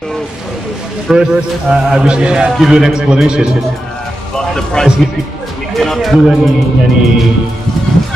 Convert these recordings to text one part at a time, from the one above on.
First, uh, I wish to give you an explanation about the prize giving. We cannot do any any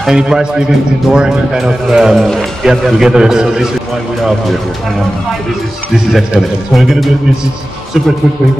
any prize giving indoor, any kind of um, get together. So this is why we are up here. Um, this is this is explanation. So we're gonna do this super quickly.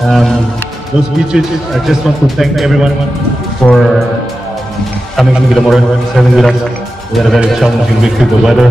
Um, those speeches, I just want to thank everyone for um, coming to Vilamoura, serving with us. We had a very challenging week with the weather.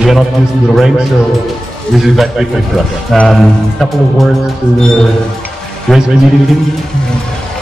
We are not used to the rain, so this is back quickly for us. Um, a couple of words to the race meeting team.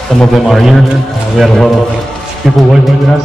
Some of them are here. Uh, we have a lot of people working with us.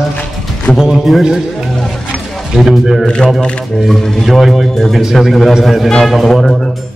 The volunteers, uh, they do their job, they enjoy, they've been sailing with us, they've been out on the water.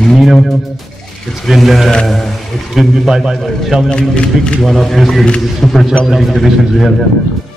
Nino, it's been uh, it's been quite challenging this week. We are not used to these super challenging conditions. We have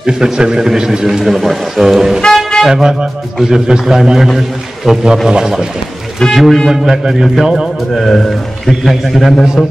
different sailing conditions during the Bar. So, Eva, this was your first time here. The last one. The jury went back the hotel, with big thanks to them also.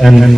And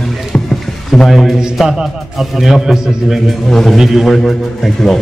to my staff up in the office is doing all the media work. Thank you all.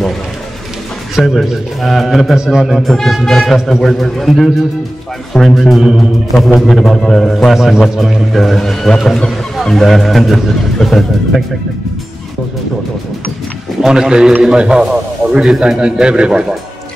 Sailors, I'm going to pass it on and coaches. I'm going to pass the word to Andrew for him to talk a little bit about the class and what's going to happen. And Andrew, thank you. honestly, in my heart, I really thank everyone,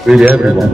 really everyone.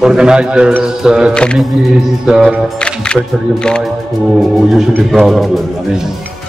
Organizers, uh, committees, uh, especially you guys who, who you should be proud of you. I mean,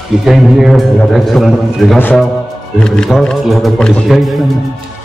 you came here, we had excellent regatta, we have results, we have a qualification,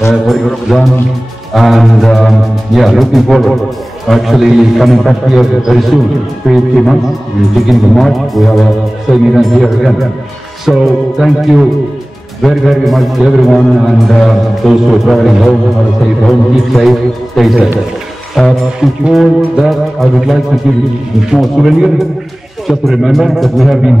uh, very well done, and um, yeah, looking forward. Actually, coming back here very soon, three, three months, beginning of March, we have a same event here again. So, thank you very, very much to everyone and uh, those who are traveling home, would say home, keep safe, stay safe. Uh, before that, I would like to give a small souvenir, just to remember that we have been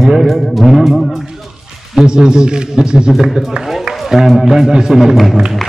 here, you know. This is, this is it. And thank you so much, my friend.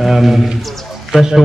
Um, special.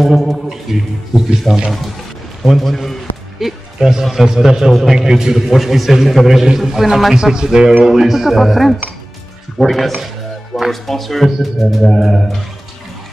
I want to a special thank you to the Portuguese Sailing Federation. Fui na mais. They are always uh, supporting us, uh, to our sponsors, and uh,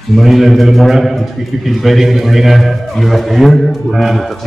Marina Vilamoura, which we keep inviting Marina year after year. Uh,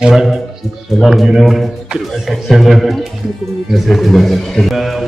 and which a lot of you know. Uh,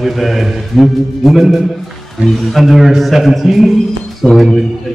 with a new woman, who's under 17, so in,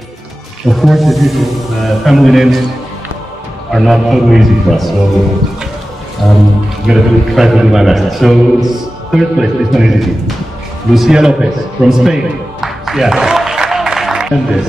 of course, the usual uh, family names are not totally easy for us, so um, I'm gonna try to do my best. So third place, one is easy. Lucia Lopez from Spain. Yeah. And this.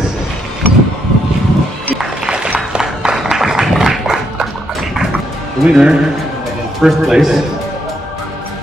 The winner, in first place.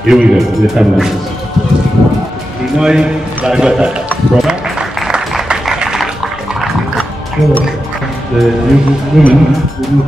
Here we go, the family names. Pinoy Baragota. Roma. The new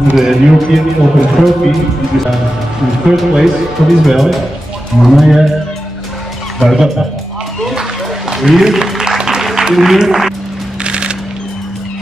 to the European Open Trophy in third place from Israel, Maya Baragota. Here, here.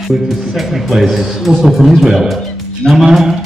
With the second place, also from Israel, Nama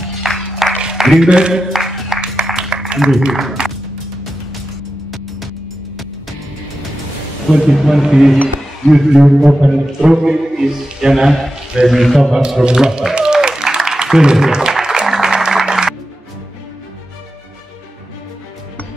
Greenberg. Andrew. 2020 Youth Open Trophy is Yana Reznikova from Russia.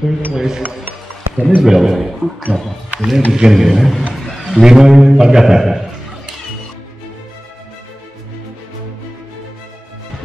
Third place from Israel. No, the name is getting it, eh? Leroy Pagata.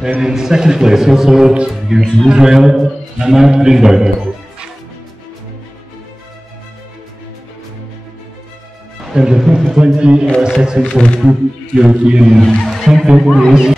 And in second place, also against Israel, Nama Greenberg. And the 2020 RSX for Group European Champion is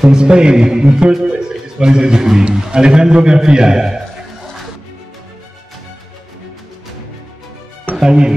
from Spain, in third place. This is me. Alejandro Garcia. Tawil.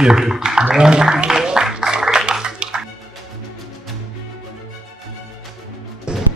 Here.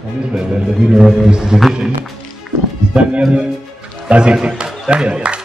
From Israel, the winner of this division is Daniel Bazik. Daniel.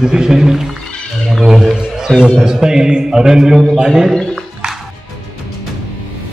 Division, uh, sailor from Spain, Aurelio Valle.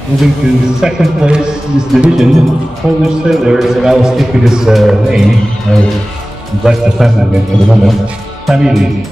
Moving to second place in this division, Polish sailors, and I will stick with this uh, name. Uh, bless the family for the moment. Kamili.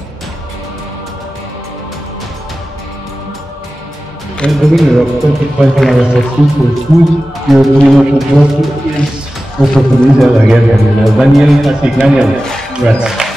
And the winner of 2020 RSX Super Food European Open Trophy is also from again, and, uh, Daniel Asik. Daniel, congrats.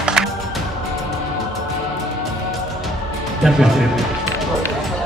Championship.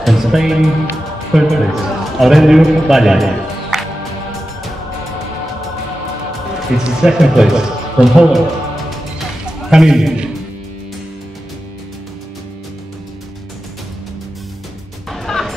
And Spain, third place. Aurelio Valle. It's second place from Poland. Camille.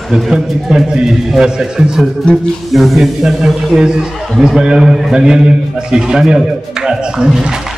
The 2020 RSX Institute European Champion is Israel, Daniel Asik. Daniel, congrats.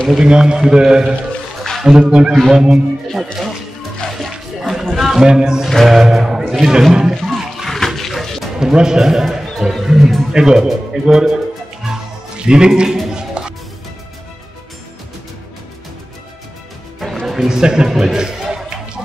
So moving on to the under 21 men's uh, division from Russia, Egor, Egor Divik in second place.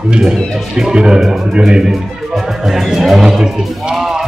Division. Speak with, uh, with your name.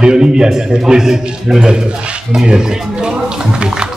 Leonidas, please. Leonidas. Leonidas. Thank you.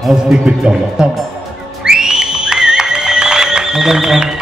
I'll speak with Tom. Tom. Well.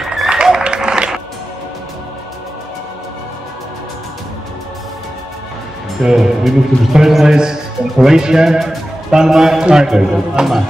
So we move to the third place from Croatia, Palma Cargo. Palma.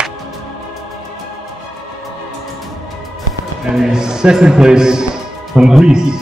And second place from Greece,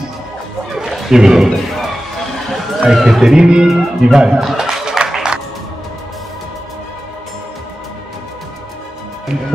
here we go. Ekaterini Ivan.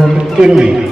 From Italy,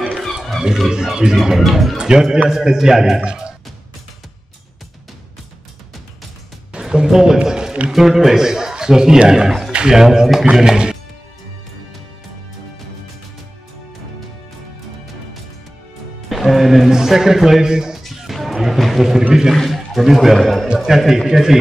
this is for me. Giorgia Speciali. From Poland, in third place, Sofia. Stick your name. And in second place, European First Division from Israel, Kathy, Kathy.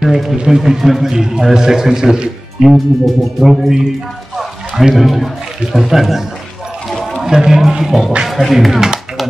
The 2020 RSX People, Kathy. well.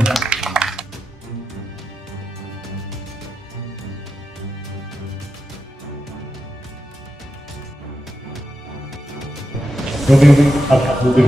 Moving up to the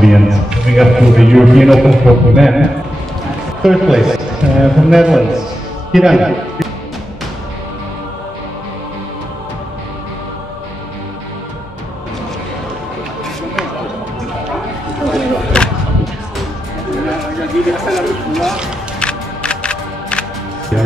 the end. Moving up to the European Open for men. Third place uh, from Netherlands, Kiran.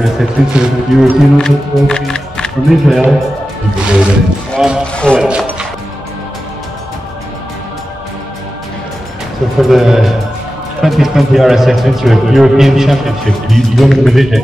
The RSX Institute European Open Trophy from Israel. From Poland. So for the 2020 RSX Institute European Championship, the division,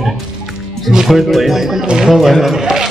in third place, Poland,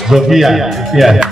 Zofia. Zofia.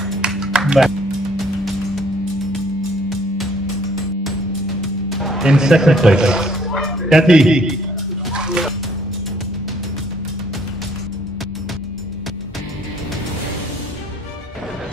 In second place, Kathy.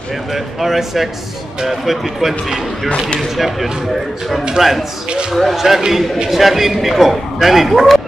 And the RSX uh, 2020 European champion from France, Jacqueline, Jacqueline Picot. Jacqueline.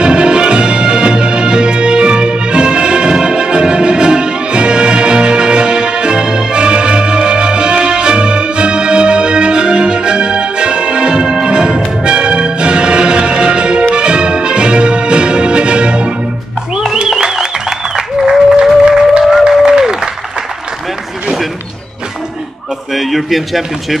European Championship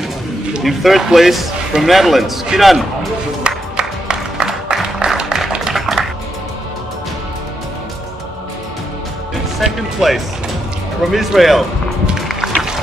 In third place from Netherlands, Kiran. In second place from Israel,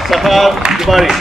Sahar Dubari.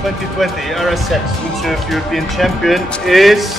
Twenty twenty RSX Windsurf European Champion is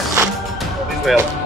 Israel.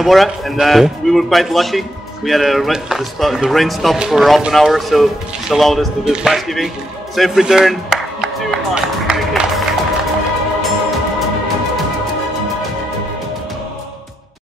We're coming to Villa Bora, and uh, we were quite lucky. We had a the, the rain stopped for half an hour, so it allowed us to do prize giving. Safe return to